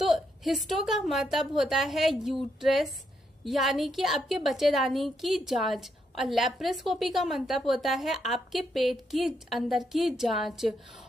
तो हिस्टो का मतलब होता है यूट्रस, यानी कि आपके बच्चेदानी की जाँच। और लेप्रोस्कोपी का मतलब होता है आपके पेट की, अंदर की जाँच।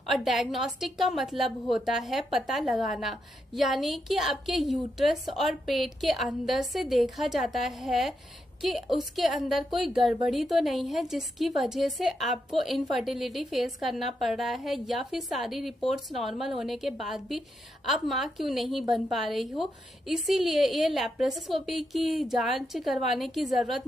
और डायग्नोस्टिक का मतलब होता है पता लगाना, यानी कि आपके यूट्रस और पेट के अंदर से देखा जाता है कि उसके अंदर कोई गड़बड़ी तो नहीं है, जिसकी वजह से आपको इनफर्टिलिटी फेस करना पड़ रहा है या फिर सारी रिपोर्ट्स नॉर्मल होने के बाद भी आप माँ क्यों नहीं बन पा रही हो? इसीलिए ये लेप्रोस्कोपी की जाँच करवाने की ज़रूरत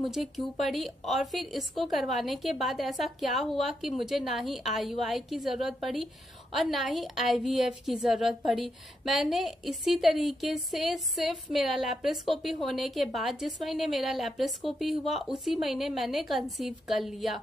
मुझे क्यों पड़ी? और फिर इसको करवाने के बाद ऐसा क्या हुआ कि मुझे ना ही आई की ज़रूरत पड़ी? और ना ही आईवीएफ की ज़रूरत पड़ी। मैंने इसी तरीके से सिर्फ़ मेरा लेप्रोस्कोपी होने के बाद जिस महीने मेरा लेप्रोस्कोपी हुआ, उसी महीने मैंने कंसीव कर लिया।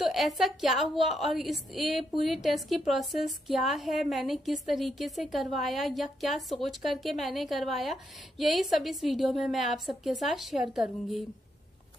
तो ऐसा क्या हुआ और इस, ये पूरी टेस्ट की प्रोसेस क्या है? मैंने किस तरीके से करवाया या क्या सोच करके मैंने करवाया? यही सब इस वीडियो में मैं आप सबके साथ शेयर करूँगी।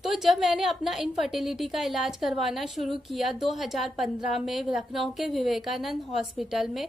तो जब मैंने अपना इनफर्टिलिटी का इलाज करवाना शुरू किया 2015 में लखनऊ के विवेकानंद हॉस्पिटल में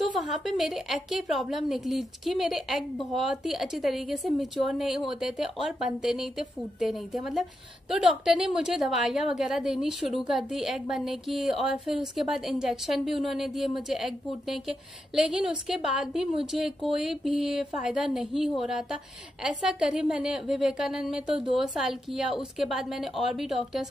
तो वहाँ पे मेरे एग की प्रॉब्लम निकली कि मेरे एग बहुत ही अच्छी तरीके से मिच्योर नहीं होते थे और बनते नहीं थे, फूटते नहीं थे। मतलब तो डॉक्टर ने मुझे दवाइयाँ वगैरह देनी शुरू कर दी एग बनने की और फिर उसके बाद इंजेक्शन भी उन्होंने दिए मुझे एग फूटने के। लेकिन उसके बाद भी मुझे कोई भी फ़ायदा नहीं हो रहा था। ऐसा करीब मैंने विवेकानंद में तो दो साल किया, उसके बाद मैंने और भी डॉक्टर्स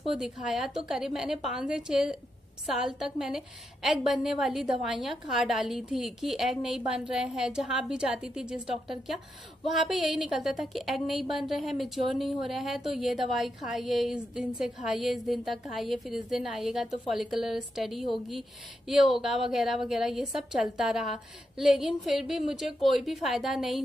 को दिखाया। तो करीब मैंने पाँच से छह साल तक मैंने एग बनने वाली दवाइयाँ खा डाली थी कि एग नहीं बन रहे हैं, जहाँ भी जाती थी जिस डॉक्टर क्या वहाँ पे यही निकलता था कि एग नहीं बन रहे हैं मेच्योर नहीं हो रहे हैं तो ये दवाई खाइए, इस दिन से खाइए, इस दिन तक खाइए, फिर इस दिन आइएगा तो फॉलिकुलर स्टडी होगी, ये होगा, वगैरह वगैरह, ये सब चलता रहा। लेकिन फिर भी मुझे कोई भी फ़ायदा नहीं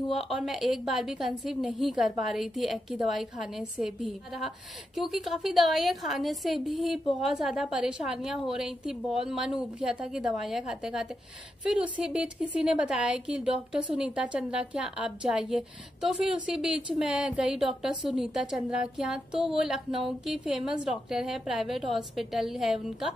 हुआ और मैं एक बार भी कंसीव नहीं कर पा रही थी एग की दवाई खाने से भी रहा, क्योंकि काफ़ी दवाइयाँ खाने से भी बहुत ज़्यादा परेशानियाँ हो रही थी, बहुत मन उब गया था कि दवाइयाँ खाते खाते। फिर उसी बीच किसी ने बताया कि डॉक्टर सुनीता चंद्रा क्या आप जाइए। तो फिर उसी बीच मैं गई डॉक्टर सुनीता चंद्रा क्या तो वो लखनऊ की फ़ेमस डॉक्टर है प्राइवेट हॉस्पिटल है उनका,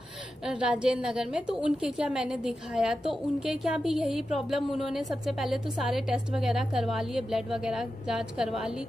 राजेंद्र नगर में। तो उनके क्या मैंने दिखाया तो उनके क्या भी यही प्रॉब्लम उन्होंने सबसे पहले तो सारे टेस्ट वगैरह करवा लिए ब्लड वगैरह जाँच करवा ली।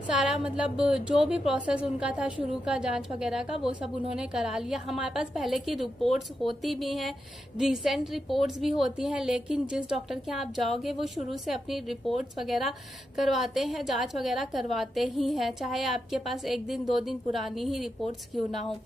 सारा मतलब जो भी प्रोसेस उनका था, शुरू का, जाँच वगैरह का, वो सब उन्होंने करा लिया। हमारे पास पहले की रिपोर्ट्स होती भी हैं रिसेंट रिपोर्ट्स भी होती हैं, लेकिन जिस डॉक्टर के आप जाओगे, वो शुरू से अपनी रिपोर्ट्स वगैरह करवाते हैं, जाँच वगैरह करवाते ही हैं, चाहे आपके पास एक दिन, दो दिन पुरानी ही रिपोर्ट्स क्यों ना हो।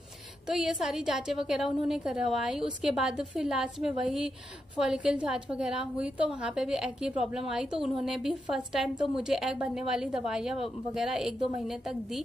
तो ये सारी जांचें वगैरह उन्होंने करवाई, उसके बाद फिर लास्ट में वही फॉलिकल जाँच वगैरह हुई तो वहाँ पे भी एक ही प्रॉब्लम आई तो उन्होंने भी फ़र्स्ट टाइम तो मुझे एग बनने वाली दवाइयाँ वगैरह एक दो महीने तक दी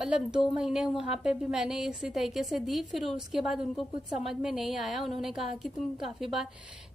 मतलब दो महीने वहाँ पे भी मैंने इसी तरीके से दी, फिर उसके बाद उनको कुछ समझ में नहीं आया। उन्होंने कहा कि तुम काफ़ी बार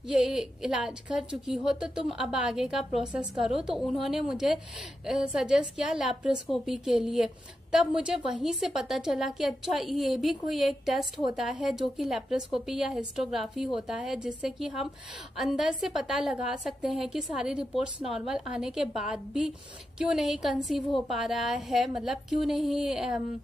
ये इलाज कर चुकी हो तो तुम अब आगे का प्रोसेस करो। तो उन्होंने मुझे सजेस्ट किया लैप्रोस्कोपी के लिए। तब मुझे वहीं से पता चला कि अच्छा ये भी कोई एक टेस्ट होता है जो कि लेप्रोस्कोपी या हिस्टोग्राफी होता है, जिससे कि हम अंदर से पता लगा सकते हैं कि सारी रिपोर्ट्स नॉर्मल आने के बाद भी क्यों नहीं कंसीव हो पा रहा है। मतलब क्यों नहीं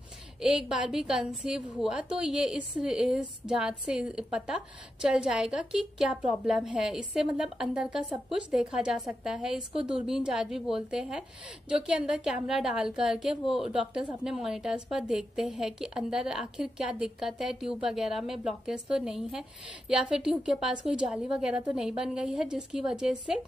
एक बार भी कंसीव हुआ तो ये इस इस जाँच से पता चल जाएगा कि क्या प्रॉब्लम है। इससे मतलब अंदर का सब कुछ देखा जा सकता है। इसको दूरबीन जाँच भी बोलते हैं, जो कि अंदर कैमरा डाल करके वो डॉक्टर्स अपने मॉनिटर्स पर देखते हैं कि अंदर आखिर क्या दिक्कत है। ट्यूब वगैरह में ब्लॉकेज तो नहीं है, या फिर ट्यूब के पास कोई जाली वगैरह तो नहीं बन गई है, जिसकी वजह से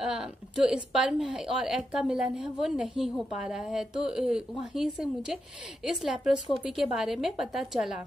जो स्पर्म और एग का मिलन है वो नहीं हो पा रहा है। तो वहीं से मुझे इस लेप्रोस्कोपी के बारे में पता चला।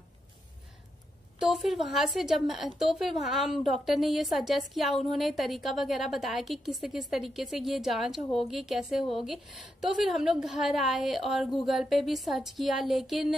तो फिर वहाँ से जब तो फिर वहाँ डॉक्टर ने ये सजेस्ट किया, उन्होंने तरीका वगैरह बताया कि किस किस तरीके से ये जाँच होगी, कैसे होगी। तो फिर हम लोग घर आए और गूगल पे भी सर्च किया, लेकिन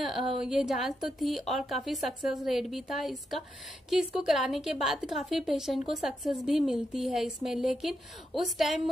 ये जाँच तो थी और काफ़ी सक्सेस रेट भी था इसका, कि इसको कराने के बाद काफ़ी पेशेंट को सक्सेस भी मिलती है इसमें। लेकिन उस टाइम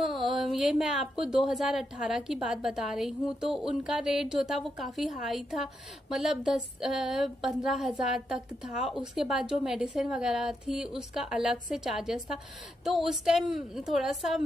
ये मैं आपको 2018 की बात बता रही हूँ तो उनका रेट जो था वो काफ़ी हाई था मतलब दस पंद्रह हज़ार तक था उसके बाद जो मेडिसिन वगैरह थी, उसका अलग से चार्जेस था। तो उस टाइम थोड़ा सा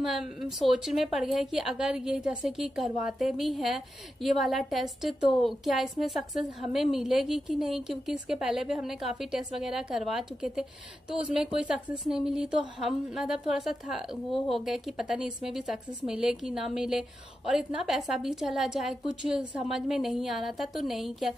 सोच में पड़ गया कि अगर ये जैसे कि करवाते भी हैं, ये वाला टेस्ट तो क्या इसमें सक्सेस हमें मिलेगी कि नहीं? क्योंकि इसके पहले भी हमने काफ़ी टेस्ट वगैरह करवा चुके थे तो उसमें कोई सक्सेस नहीं मिली। तो हम मतलब थोड़ा सा था, वो हो गया कि पता नहीं इसमें भी सक्सेस मिले कि ना मिले, और इतना पैसा भी चला जाए, कुछ समझ में नहीं आ रहा था तो नहीं किया।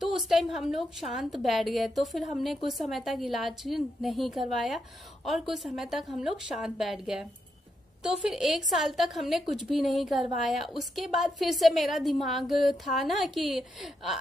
तो उस टाइम हम लोग शांत बैठ गए। तो फिर हमने कुछ समय तक इलाज नहीं करवाया और कुछ समय तक हम लोग शांत बैठ गए। तो फिर एक साल तक हमने कुछ भी नहीं करवाया। उसके बाद फिर से मेरा दिमाग था ना कि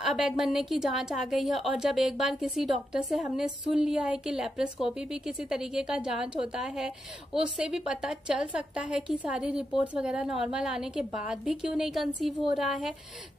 अब एग बनने की जाँच आ गई है और जब एक बार किसी डॉक्टर से हमने सुन लिया है कि लेप्रोस्कोपी भी किसी तरीके का जाँच होता है, उससे भी पता चल सकता है कि सारी रिपोर्ट्स वगैरह नॉर्मल आने के बाद भी क्यों नहीं कंसीव हो रहा है।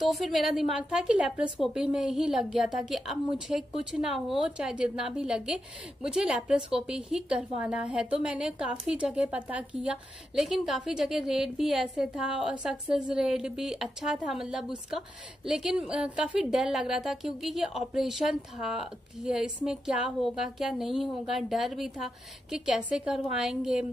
तो फिर मेरा दिमाग था कि लेप्रोस्कोपी में ही लग गया था कि अब मुझे कुछ ना हो, चाहे जितना भी लगे, मुझे लेप्रोस्कोपी ही करवाना है। तो मैंने काफ़ी जगह पता किया लेकिन काफ़ी जगह रेट भी ऐसे था और सक्सेस रेट भी अच्छा था मतलब उसका। लेकिन काफ़ी डर लग रहा था क्योंकि ये ऑपरेशन था कि इसमें क्या होगा, क्या नहीं होगा। डर भी था कि कैसे करवाएँगे।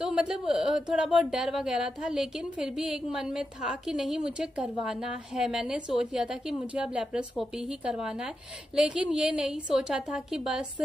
तो मतलब थोड़ा बहुत डर वगैरह था, लेकिन फिर भी एक मन में था कि नहीं, मुझे करवाना है। मैंने सोच लिया था कि मुझे अब लेप्रोस्कोपी ही करवाना है। लेकिन ये नहीं सोचा था कि बस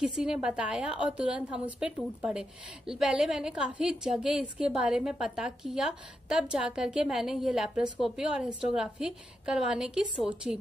किसी ने बताया और तुरंत हम उस पर टूट पड़े। पहले मैंने काफ़ी जगह इसके बारे में पता किया, तब जाकर के मैंने ये लेप्रोस्कोपी और हिस्टोग्राफी करवाने की सोची।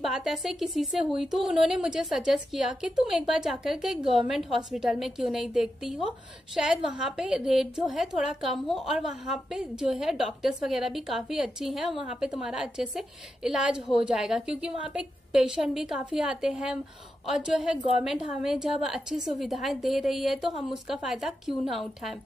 बात ऐसे किसी से हुई तो उन्होंने मुझे सजेस्ट किया कि तुम एक बार जाकर के गवर्नमेंट हॉस्पिटल में क्यों नहीं देखती हो? शायद वहाँ पे रेट जो है थोड़ा कम हो और वहाँ पे जो है डॉक्टर्स वगैरह भी काफ़ी अच्छी हैं वहाँ पे तुम्हारा अच्छे से इलाज हो जाएगा, क्योंकि वहाँ पे पेशेंट भी काफ़ी आते हैं और जो है गवर्नमेंट हमें जब अच्छी सुविधाएँ दे रही है तो हम उसका फ़ायदा क्यों ना उठाएँ?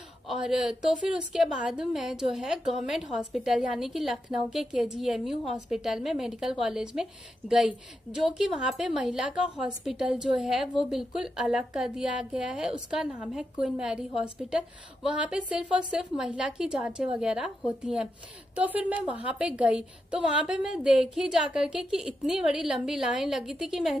और तो फिर उसके बाद मैं जो है गवर्नमेंट हॉस्पिटल, यानी कि लखनऊ के K G M U hospital में, मेडिकल कॉलेज में गई, जो कि वहाँ पे महिला का हॉस्पिटल जो है, वो बिल्कुल अलग कर दिया गया है। उसका नाम है क्वीन मैरी हॉस्पिटल। वहाँ पे सिर्फ़ और सिर्फ़ महिला की जांचें वगैरह होती हैं। तो फिर मैं वहाँ पे गई तो वहाँ पे मैं देखी जाकर के कि इतनी बड़ी लंबी लाइन लगी थी कि मैं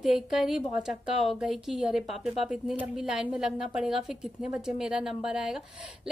देखकर ही बहुत चक्का हो गई कि, अरे बाप रे बाप, इतनी लंबी लाइन में लगना पड़ेगा, फिर कितने बजे मेरा नंबर आएगा?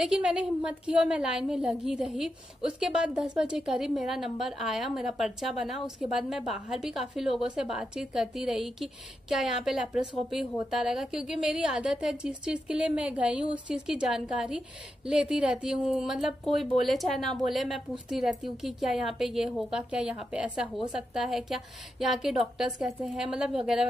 लेकिन मैंने हिम्मत की और मैं लाइन में लगी रही। उसके बाद दस बजे करीब मेरा नंबर आया, मेरा पर्चा बना। उसके बाद मैं बाहर भी काफ़ी लोगों से बातचीत करती रही कि क्या यहाँ पे लेप्रोस्कोपी होता रहेगा, क्योंकि मेरी आदत है जिस चीज़ के लिए मैं गई हूँ, उस चीज़ की जानकारी लेती रहती हूँ। मतलब कोई बोले चाहे ना बोले, मैं पूछती रहती हूँ कि क्या यहाँ पे ये होगा, क्या यहाँ पे ऐसा हो सकता है, क्या यहाँ के डॉक्टर्स कैसे हैं मतलब वगैरह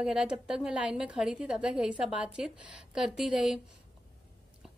वगैरह। जब तक मैं लाइन में खड़ी थी, तब तक यही सब बातचीत करती रही।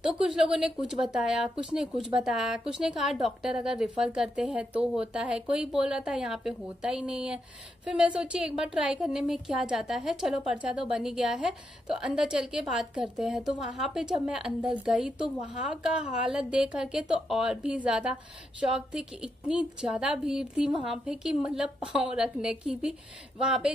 तो कुछ लोगों ने कुछ बताया, कुछ ने कुछ बताया। कुछ ने कहा, डॉक्टर अगर रिफर करते हैं तो होता है। कोई बोल रहा था, यहाँ पे होता ही नहीं है। फिर मैं सोची, एक बार ट्राई करने में क्या जाता है? चलो, पर्चा तो बन गया है। तो अंदर चल के बात करते हैं। तो वहाँ पे जब मैं अंदर गई तो वहाँ का हालत देख करके तो और भी ज़्यादा शौक थी कि इतनी ज़्यादा भीड़ थी वहाँ पे कि मतलब पाँव रखने की भी वहाँ पे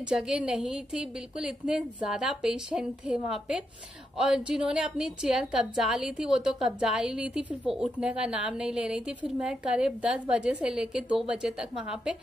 जगह नहीं थी। बिल्कुल इतने ज़्यादा पेशेंट थे वहाँ पे। और जिन्होंने अपनी चेयर कब्जा ली थी, वो तो कब्जा ही ली थी, फिर वो उठने का नाम नहीं ले रही थी। फिर मैं करीब दस बजे से लेके दो बजे तक वहाँ पे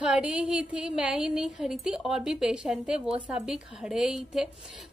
खड़ी ही थी, मैं ही नहीं खड़ी थी, और भी पेशेंट थे, वो सब भी खड़े ही थे।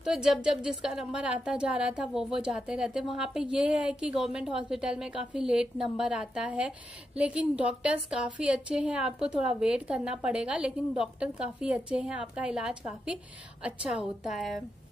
तो जब जब जिसका नंबर आता जा रहा था, वो वो जाते रहते। वहाँ पे ये है कि गवर्नमेंट हॉस्पिटल में काफ़ी लेट नंबर आता है, लेकिन डॉक्टर्स काफ़ी अच्छे हैं, आपको थोड़ा वेट करना पड़ेगा, लेकिन डॉक्टर काफ़ी अच्छे हैं, आपका इलाज काफ़ी अच्छा होता है।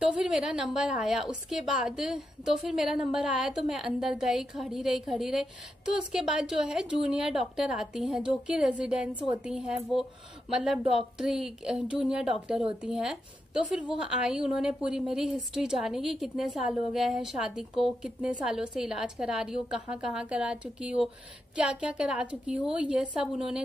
तो फिर मेरा नंबर आया। उसके बाद तो फिर मेरा नंबर आया तो मैं अंदर गई, खड़ी रही खड़ी रही। तो उसके बाद जो है जूनियर डॉक्टर आती हैं, जो कि रेजिडेंस होती हैं, वो मतलब डॉक्टरी जूनियर डॉक्टर होती हैं तो फिर वो आई, उन्होंने पूरी मेरी हिस्ट्री जानी कि कितने साल हो गए हैं शादी को, कितने सालों से इलाज करा रही हो, कहाँ कहाँ करा चुकी हो क्या क्या करा चुकी हो, ये सब उन्होंने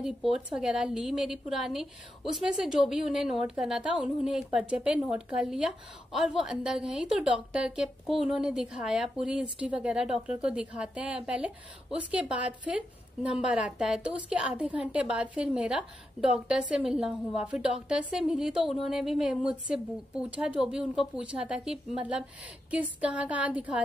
रिपोर्ट्स वगैरह ली मेरी पुरानी। उसमें से जो भी उन्हें नोट करना था, उन्होंने एक पर्चे पे नोट कर लिया और वो अंदर गई तो डॉक्टर के को उन्होंने दिखाया, पूरी हिस्ट्री वगैरह डॉक्टर को दिखाते हैं पहले। उसके बाद फिर नंबर आता है। तो उसके आधे घंटे बाद फिर मेरा डॉक्टर से मिलना हुआ। फिर डॉक्टर से मिली तो उन्होंने भी मुझसे पूछा, जो भी उनको पूछना था कि मतलब किस, कहाँ कहाँ दिखा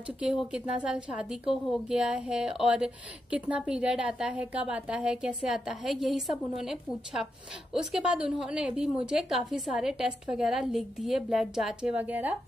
चुके हो, कितना साल शादी को हो गया है और कितना पीरियड आता है, कब आता है, कैसे आता है, यही सब उन्होंने पूछा। उसके बाद उन्होंने भी मुझे काफ़ी सारे टेस्ट वगैरह लिख दिए, ब्लड जांचे वगैरह।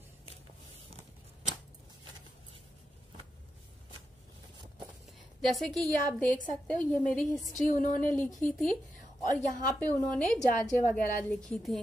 जैसे कि ये आप देख सकते हो, ये मेरी हिस्ट्री उन्होंने लिखी थी और यहाँ पे उन्होंने जांचे वगैरह लिखी थी।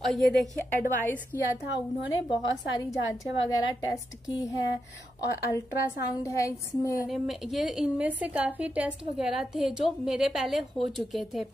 और ये देखिए एडवाइस किया था। उन्होंने बहुत सारी जांचें वगैरह टेस्ट की हैं और अल्ट्रासाउंड है इसमें। ये इनमें से काफ़ी टेस्ट वगैरह थे जो मेरे पहले हो चुके थे।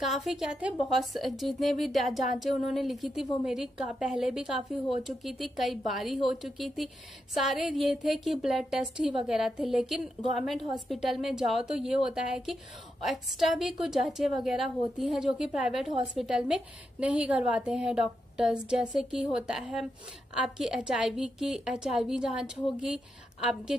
काफ़ी क्या थे, बहुत जितने भी जांचें उन्होंने लिखी थी, वो मेरी पहले भी काफ़ी हो चुकी थी, कई बारी हो चुकी थी। सारे ये थे कि ब्लड टेस्ट ही वगैरह थे, लेकिन गवर्नमेंट हॉस्पिटल में जाओ तो ये होता है कि एक्स्ट्रा भी कुछ जांचें वगैरह होती हैं जो कि प्राइवेट हॉस्पिटल में नहीं करवाते हैं डॉक्टर्स, जैसे कि होता है, आपकी एचआईवी की एचआईवी जाँच होगी, आपके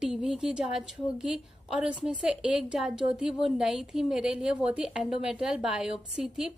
टीवी की जाँच होगी, और उसमें से एक जाँच जो थी वो नई थी मेरे लिए, वो थी एंडोमेट्रियल बायोप्सी थी।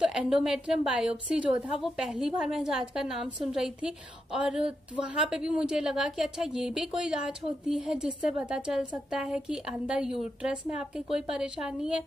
तो एंडोमेट्रियम बायोप्सी जो था, वो पहली बार मैं जाँच का नाम सुन रही थी, और वहाँ पे भी मुझे लगा कि अच्छा ये भी कोई जाँच होती है, जिससे पता चल सकता है कि अंदर यूट्रस में आपकी कोई परेशानी है।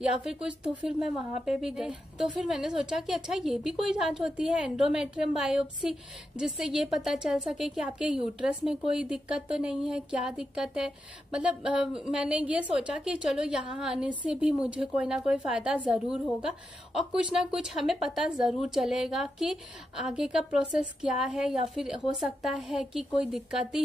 या फिर कुछ तो फिर मैं वहाँ पे भी गई। तो फिर मैंने सोचा कि अच्छा ये भी कोई जाँच होती है एंडोमेट्रियम बायोप्सी जिससे ये पता चल सके कि आपके यूट्रस में कोई दिक्कत तो नहीं है क्या दिक्कत है? मतलब आ, मैंने ये सोचा कि चलो यहाँ आने से भी मुझे कोई ना कोई फ़ायदा ज़रूर होगा और कुछ ना कुछ हमें पता ज़रूर चलेगा कि आगे का प्रोसेस क्या है या फिर हो सकता है कि कोई दिक्कत ही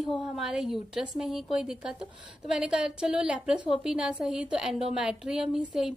हो हमारे यूट्रस में ही कोई दिक्कत हो। तो मैंने कहा चलो लेप्रोस्कोपी ना सही तो एंडोमेट्रियम ही सही।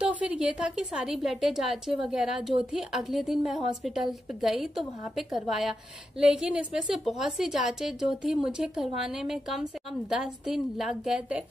तो फिर ये था कि सारी ब्लड जांचें वगैरह जो थी, अगले दिन मैं हॉस्पिटल गई तो वहाँ पे करवाया। लेकिन इसमें से बहुत सी जांचें जो थी, मुझे करवाने में कम से कम दस दिन लग गए थे,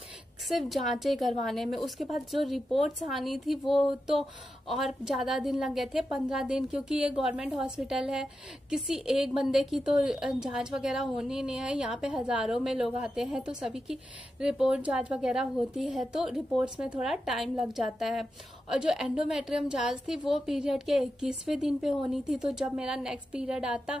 सिर्फ़ जांचें करवाने में। उसके बाद जो रिपोर्ट्स आनी थी, वो तो और ज़्यादा दिन लग गए थे, पंद्रह दिन, क्योंकि ये गवर्नमेंट हॉस्पिटल है। किसी एक बंदे की तो जाँच वगैरह होनी नहीं है। यहाँ पे हज़ारों में लोग आते हैं तो सभी की रिपोर्ट जाँच वगैरह होती है तो रिपोर्ट्स में थोड़ा टाइम लग जाता है। और जो एंडोमेट्रियम जाँच थी वो पीरियड के इक्कीसवें दिन पे होनी थी। तो जब मेरा नेक्स्ट पीरियड आता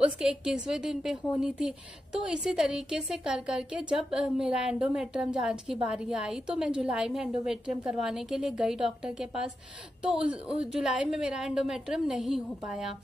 उसके इक्कीसवें दिन पे होनी थी तो इसी तरीके से कर करके जब मेरा एंडोमेट्रियम जाँच की बारी आई तो मैं जुलाई में एंडोमेट्रियम करवाने के लिए गई डॉक्टर के पास। तो उस, उस जुलाई में मेरा एंडोमेट्रियम नहीं हो पाया।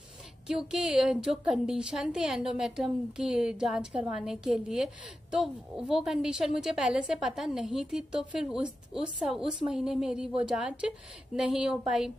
क्योंकि जो कंडीशन थी एंडोमेट्रियम की जाँच करवाने के लिए तो वो कंडीशन मुझे पहले से पता नहीं थी तो फिर उस उस उस महीने मेरी वो जाँच नहीं हो पाई।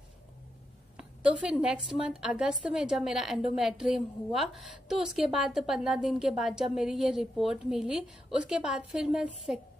तो फिर नेक्स्ट मंथ अगस्त में जब मेरा एंडोमेट्रियम हुआ तो उसके बाद, पंद्रह दिन के बाद जब मेरी ये रिपोर्ट मिली, उसके बाद फिर मैं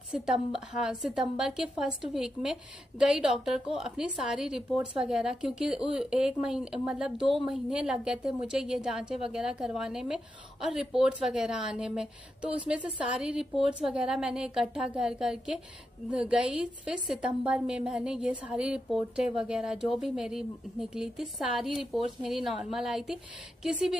सितंबर हाँ सितंबर के फ़र्स्ट वीक में गई डॉक्टर को अपनी सारी रिपोर्ट्स वगैरह, क्योंकि एक महीने मतलब दो महीने लग गए थे मुझे ये जांचें वगैरह करवाने में और रिपोर्ट्स वगैरह आने में। तो उसमें से सारी रिपोर्ट्स वगैरह मैंने इकट्ठा कर, करके गई, फिर सितंबर में मैंने ये सारी रिपोर्टें वगैरह, जो भी मेरी निकली थी, सारी रिपोर्ट्स मेरी नॉर्मल आई थी। किसी भी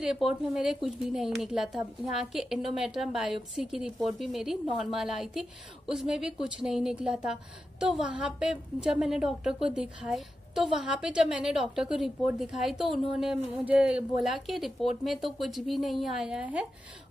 रिपोर्ट में मेरे कुछ भी नहीं निकला था। यहाँ के इंडोमेट्रम बायोप्सी की रिपोर्ट भी मेरी नॉर्मल आई थी। उसमें भी कुछ नहीं निकला था। तो वहाँ पे जब मैंने डॉक्टर को दिखाई तो वहाँ पे जब मैंने डॉक्टर को रिपोर्ट दिखाई तो उन्होंने मुझे बोला कि रिपोर्ट में तो कुछ भी नहीं आया है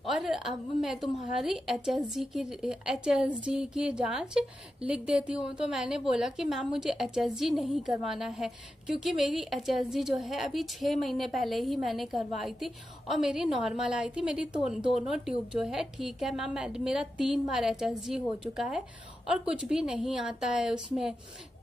और अब मैं तुम्हारी एचएसजी की एचएसजी की जाँच लिख देती हूँ। तो मैंने बोला कि मैम मुझे एचएसजी नहीं करवाना है क्योंकि मेरी एचएसजी जो है अभी छः महीने पहले ही मैंने करवाई थी और मेरी नॉर्मल आई थी। मेरी दो, दोनों ट्यूब जो है ठीक है मैम मेरा तीन बार एचएसजी हो चुका है और कुछ भी नहीं आता है उसमें।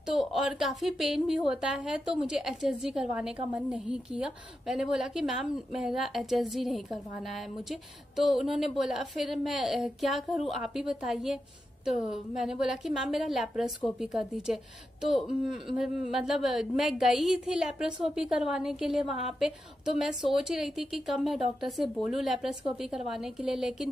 तो और काफ़ी पेन भी होता है तो मुझे एच करवाने का मन नहीं किया। मैंने बोला कि, मैम, मेरा एच नहीं करवाना है मुझे। तो उन्होंने बोला, फिर मैं क्या करूँ? आप ही बताइए। तो मैंने बोला कि, मैम, मेरा लेप्रोस्कोपी कर दीजिए। तो मतलब मैं गई थी लेप्रोस्कोपी करवाने के लिए वहाँ पे तो मैं सोच ही रही थी कि कब मैं डॉक्टर से बोलूँ लेप्रोस्कोपी करवाने के लिए, लेकिन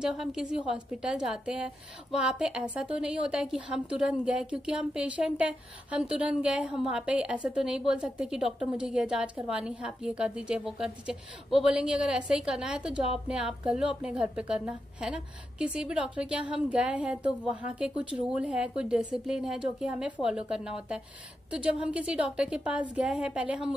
जब हम किसी हॉस्पिटल जाते हैं, वहाँ पे ऐसा तो नहीं होता है कि हम तुरंत गए, क्योंकि हम पेशेंट हैं, हम तुरंत गए, हम वहाँ पे ऐसा तो नहीं बोल सकते कि, डॉक्टर, मुझे ये जाँच करवानी है, आप ये कर दीजिए, वो कर दीजिए। वो बोलेंगे, अगर ऐसा ही करना है तो जाओ अपने आप कर लो, अपने घर पर करना। है ना? किसी भी डॉक्टर के यहाँ हम गए हैं तो वहाँ के के कुछ रूल है, कुछ डिसिप्लिन है जो कि हमें फॉलो करना होता है। तो जब हम किसी डॉक्टर के पास गए हैं, पहले हम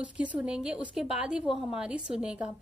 उसकी सुनेंगे, उसके बाद ही वो हमारी सुनेगा।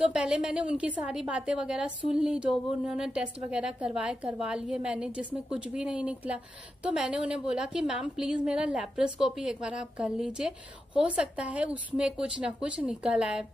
तो पहले मैंने उनकी सारी बातें वगैरह सुन ली, जो वो उन्होंने टेस्ट वगैरह करवाए, करवा लिए मैंने, जिसमें कुछ भी नहीं निकला। तो मैंने उन्हें बोला कि, मैम प्लीज़ मेरा लेप्रोस्कोपी एक बार आप कर लीजिए। हो सकता है उसमें कुछ ना कुछ निकल आए।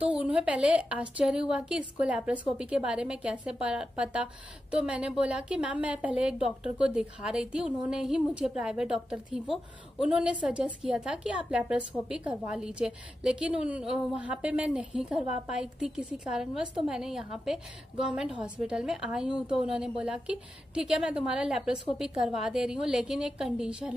तो उन्हें पहले आश्चर्य हुआ कि इसको लेप्रोस्कोपी के बारे में कैसे पता। तो मैंने बोला कि, मैम, मैं पहले एक डॉक्टर को दिखा रही थी। उन्होंने ही मुझे प्राइवेट डॉक्टर थी वो। उन्होंने सजेस्ट किया था कि आप लेप्रोस्कोपी करवा लीजिए। लेकिन उन वहाँ पे मैं नहीं करवा पाई थी किसी कारणवश तो मैंने यहाँ पे गवर्नमेंट हॉस्पिटल में आई हूँ। तो उन्होंने बोला कि, ठीक है, मैं तुम्हारा लेप्रोस्कोपी करवा दे रही हूँ, लेकिन एक कंडीशन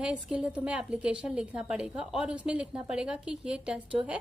है, इसके लिए तुम्हें एप्लीकेशन लिखना पड़ेगा। और उसमें लिखना पड़ेगा कि ये टेस्ट जो है,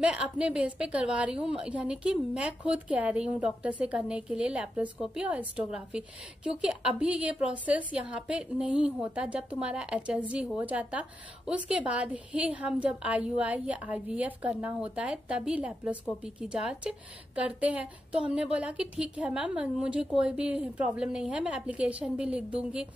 मैं अपने बेस पे करवा रही हूँ, यानी कि मैं खुद कह रही हूँ डॉक्टर से करने के लिए लेप्रोस्कोपी और एस्टोग्राफी क्योंकि अभी ये प्रोसेस यहाँ पे नहीं होता। जब तुम्हारा एचएसजी हो जाता, उसके बाद ही हम जब आईयूआई या आईवीएफ करना होता है, तभी लेप्रोस्कोपी की जाँच करते हैं। तो हमने बोला कि ठीक है मैम, मुझे कोई भी प्रॉब्लम नहीं है, मैं एप्लीकेशन भी लिख दूँगी।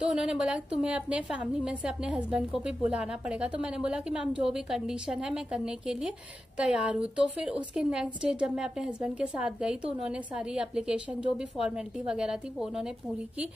तो उन्होंने बोला, तुम्हें अपने फैमिली में से अपने हस्बैंड को भी बुलाना पड़ेगा। तो मैंने बोला कि मैम, जो भी कंडीशन है, मैं करने के लिए तैयार हूँ। तो फिर उसके नेक्स्ट डे जब मैं अपने हस्बैंड के साथ गई तो उन्होंने सारी एप्लीकेशन जो भी फॉर्मेलिटी वगैरह थी, वो उन्होंने पूरी की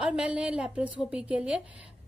और मैंने लेप्रोस्कोपी के लिए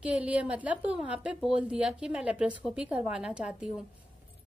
के लिए मतलब वहाँ पे बोल दिया कि मैं लेप्रोस्कोपी करवाना चाहती हूँ।